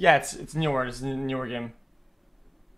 Yeah, it's it's newer. It's a newer game.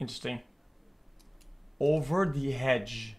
Interesting. Over the hedge.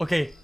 Okay,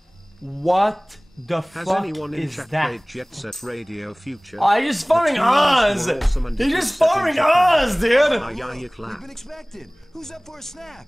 what the Has fuck anyone in is chat that? played Jet Set Radio Future? Oh, he's just farming The tunes us! were awesome and He's just set in farming us, dude! Yeah, you clap. We've been expected. Who's up for a snack?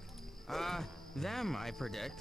Uh, them, I predict.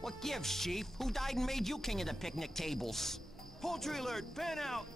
What gives, Chief? Who died and made you king of the picnic tables? Poultry alert, pan out.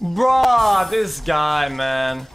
Bruh, this guy, man.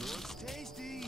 Looks tasty.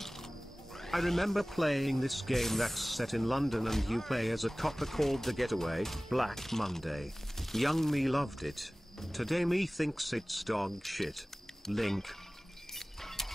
I remember playing this game that's set in London and you play as a copper called The Getaway, Black Monday. Young me loved it. Today me thinks it's dog shit. Link.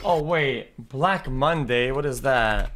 Oh, wait. Black Monday? What is that?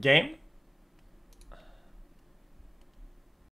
Game?